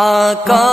آڪا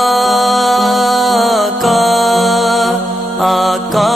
آڪا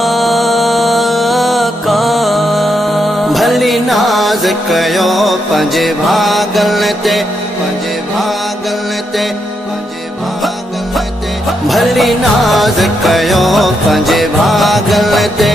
ڀلي ناز ڪيو پنهنجي ڀاگل تي پنهنجي ڀاگل تي پنهنجي ڀاگل تي. ڀلي ناز ڪيو پنهنجي ڀاگل تي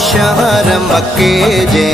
शहर मके जे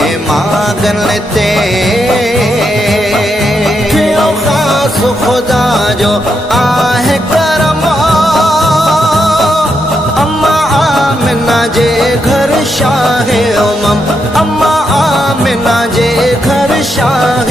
घर शाह उमम। अम्मा आमिना जे घर शाह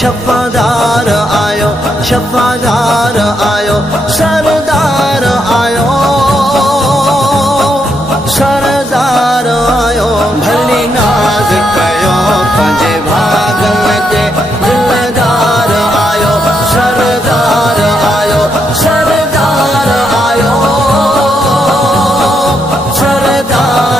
शफ़ादार आयो शफ़ादार आयो। सरदार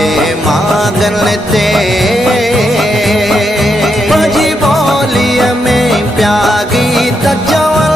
جي ماگل تي پنهنجي ٻوليءَ ۾ پيا گيت چول.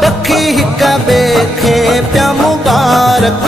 پکي هڪ ٻئي کي پيا مبارڪ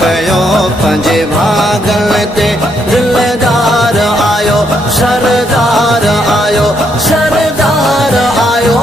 ڪيو پنهنجي ڀاگل تي دلدار آيو سردار آيو سردار آيو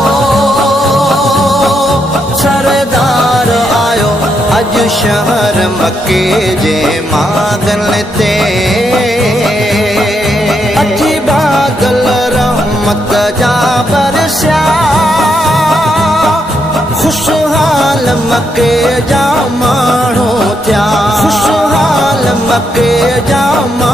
سردار آيو. اڄ شهر مڪي جي ماگل تي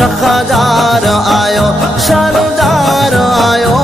آيو سکادار آيو سردار آيو.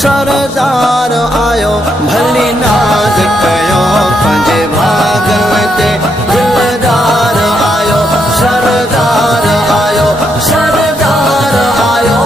سردار آيو ڀلي ناز ڪيو پنهنجي ڀاگل تي دلدار آيو سردار آيو سردار آيو.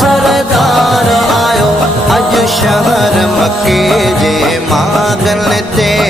سردار آيو اڄ شهر مڪي جي ماگل تي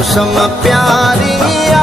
मौसम प्यारिया,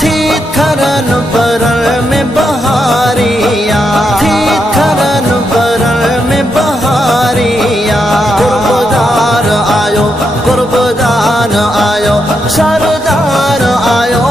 थी थरन बरण में बहारिया, थी थरन बरण में बहारिया। कुर्बदार आयो कुर्बदान आयो, सरदार आयो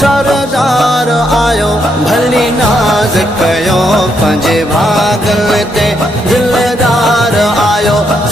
सरदार आयो। भली नाज़ कयो पंहिंजे भागल ते दिलदार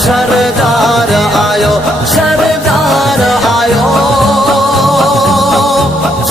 سردار آيو سردار آيو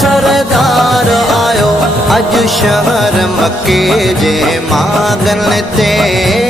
سردار آيو اڄ شهر مڪي جي ماگل تي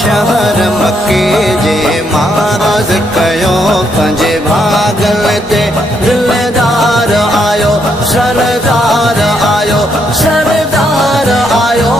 شهر مڪي جي ماز ڪيو پنهنجي ڀاگل تي دلدار آيو سردار آيو سردار آيو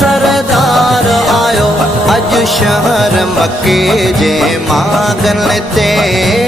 سردار آيو. اڄ شهر مڪي جي ماگل تي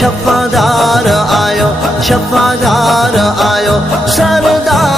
शफ़ादार आयो शफ़ादार आयो सरदार